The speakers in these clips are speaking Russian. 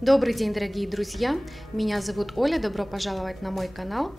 Добрый день, дорогие друзья! Меня зовут Оля, добро пожаловать на мой канал.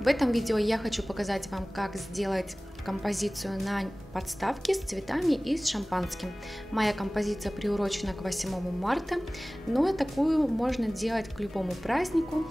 В этом видео я хочу показать вам, как сделать композицию на подставке с цветами и с шампанским. Моя композиция приурочена к 8 марта, но такую можно делать к любому празднику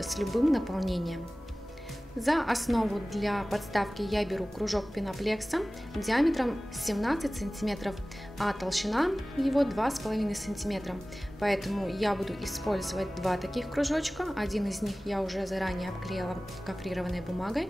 с любым наполнением. За основу для подставки я беру кружок пеноплекса диаметром 17 сантиметров, а толщина его 2,5 сантиметра. Поэтому я буду использовать два таких кружочка. Один из них я уже заранее обклеила гофрированной бумагой,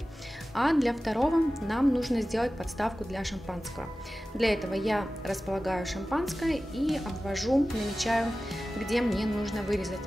а для второго нам нужно сделать подставку для шампанского. Для этого я располагаю шампанское и обвожу, намечаю, где мне нужно вырезать.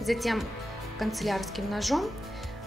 Затем канцелярским ножом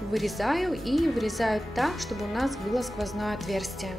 вырезаю и вырезаю так, чтобы у нас было сквозное отверстие.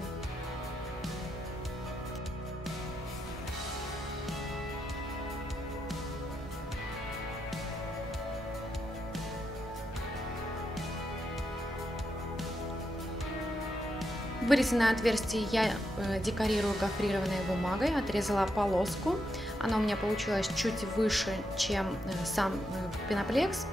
Вырезанное отверстие я э, декорирую гофрированной бумагой, отрезала полоску. Она у меня получилась чуть выше, чем э, сам э, пеноплекс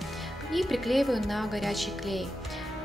и приклеиваю на горячий клей.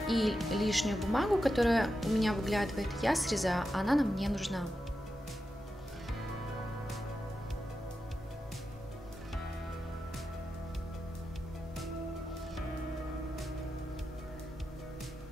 И лишнюю бумагу, которая у меня выглядывает, я срезаю, она нам не нужна.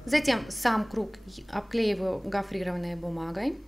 Затем сам круг обклеиваю гофрированной бумагой.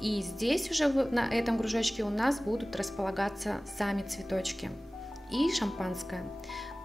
И здесь уже на этом кружочке у нас будут располагаться сами цветочки и шампанское.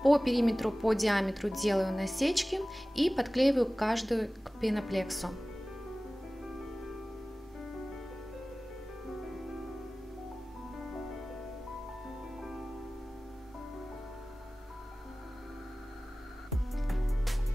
По периметру, по диаметру делаю насечки и подклеиваю каждую к пеноплексу.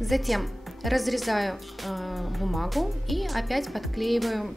Затем разрезаю э, бумагу и опять подклеиваю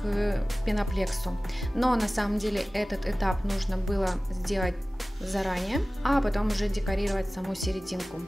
к пеноплексу. Но на самом деле этот этап нужно было сделать заранее, а потом уже декорировать саму серединку.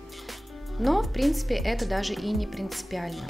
Но, в принципе, это даже и не принципиально.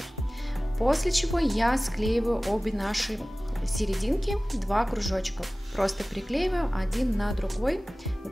После чего я склеиваю обе наши серединки, два кружочка. Просто приклеиваю один на другой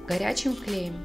горячим клеем.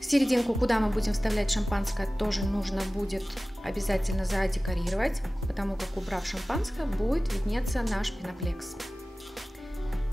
Серединку, куда мы будем вставлять шампанское, тоже нужно будет обязательно задекорировать, потому как убрав шампанское, будет виднеться наш пеноплекс.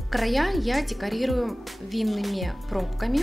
Края я декорирую винными пробками,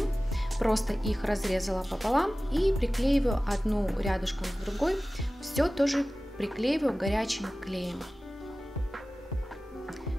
просто их разрезала пополам и приклеиваю одну рядышком с другой, все тоже приклеиваю горячим клеем.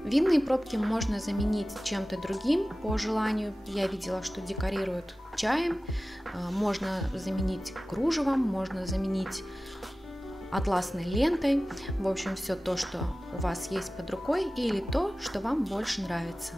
Винные пробки можно заменить чем-то другим по желанию. Я видела, что декорируют чаем, э, можно заменить кружевом, можно заменить атласной лентой, в общем, все то, что у вас есть под рукой или то, что вам больше нравится.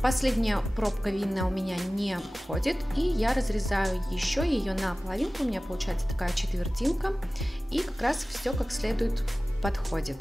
Последняя пробка винная у меня не входит, и я разрезаю еще ее на половинку, у меня получается такая четвертинка, и как раз все как следует подходит.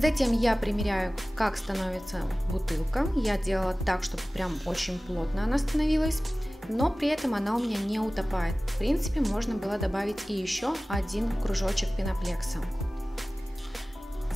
Затем я примеряю, как становится бутылка. Я делала так, чтобы прям очень плотно она становилась, но при этом она у меня не утопает. В принципе, можно было добавить и еще один кружочек пеноплекса.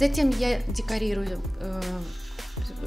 Затем я декорирую э,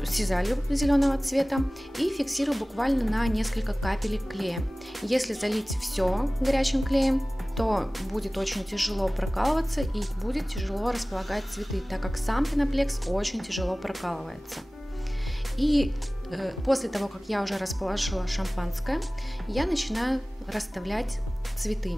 сизалью зеленого цвета и фиксирую буквально на несколько капелек клея. Если залить все горячим клеем, то будет очень тяжело прокалываться и будет тяжело располагать цветы, так как сам пеноплекс очень тяжело прокалывается. И э, после того, как я уже расположила шампанское, я начинаю расставлять цветы.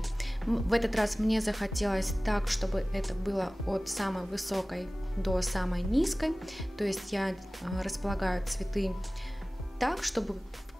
В этот раз мне захотелось так, чтобы это было от самой высокой до самой низкой. То есть я э, располагаю цветы так, чтобы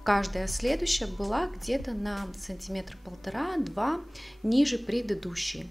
каждая следующая была где-то на сантиметр полтора-два ниже предыдущей.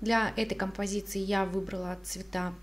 Для этой композиции я выбрала цвета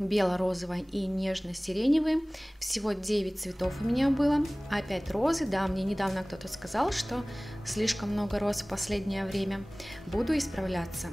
бело-розовый и нежно-сиреневый. Всего 9 цветов у меня было. Опять розы. Да, мне недавно кто-то сказал, что слишком много роз в последнее время. Буду исправляться.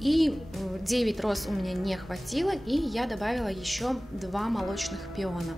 И 9 роз у меня не хватило, и я добавила еще 2 молочных пиона.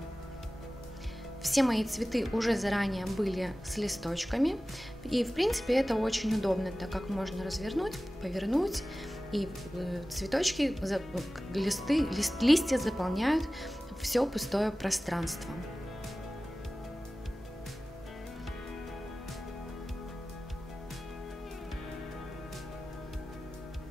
Все мои цветы уже заранее были с листочками, и в принципе это очень удобно, так как можно развернуть, повернуть, и э, цветочки, листы, лист, листья заполняют все пустое пространство.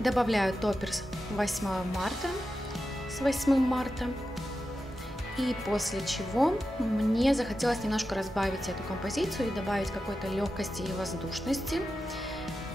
Добавляю топперс 8 марта с 8 марта. И после чего мне захотелось немножко разбавить эту композицию и добавить какой-то легкости и воздушности.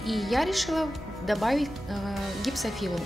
И я решила добавить э, гипсофилу.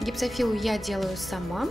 Гипсофилу я делаю сама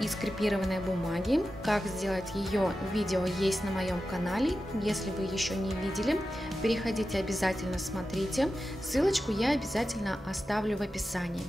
из крепированной бумаги. Как сделать ее видео есть на моем канале. Если вы еще не видели, переходите обязательно смотрите. Ссылочку я обязательно оставлю в описании.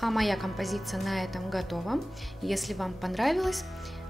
А моя композиция на этом готова. Если вам понравилось,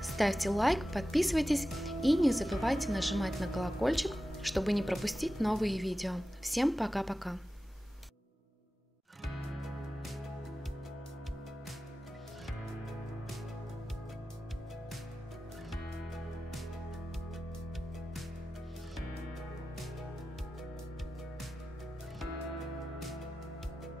ставьте лайк, подписывайтесь и не забывайте нажимать на колокольчик, чтобы не пропустить новые видео. Всем пока-пока!